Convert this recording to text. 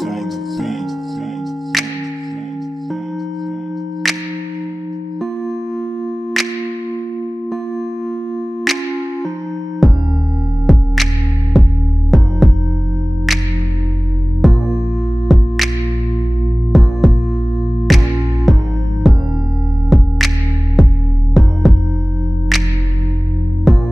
same thing.